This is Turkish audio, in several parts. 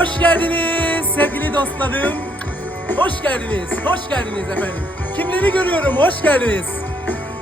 Hoş geldiniz sevgili dostlarım. Hoş geldiniz, hoş geldiniz efendim. Kimleri görüyorum, hoş geldiniz.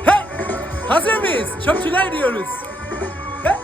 He! Hazır mıyız? Çöpçüler diyoruz. He!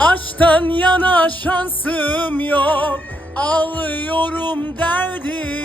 Aşktan yana şansım yok Ağlıyorum derdim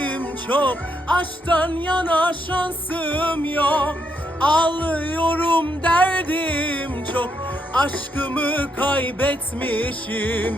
çok. Aşktan yana şansım yok. Ağlıyorum derdim çok. Aşkımı kaybetmişim.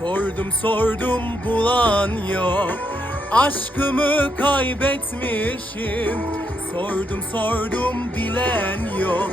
Sordum sordum bulan yok. Aşkımı kaybetmişim. Sordum sordum bilen yok.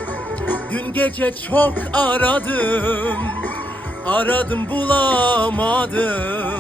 Dün gece çok aradım. Aradım bulamadım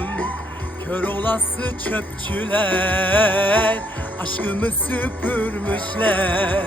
Kör olası çöpçüler Aşkımı süpürmüşler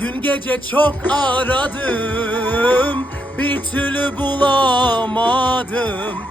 Dün gece çok aradım Bir türlü bulamadım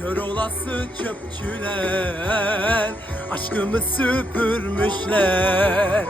Kör olası çöpçüler Aşkımı süpürmüşler!